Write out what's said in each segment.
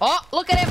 Oh, look at him.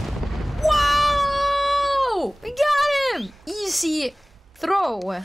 Whoa! We got him! Easy throw.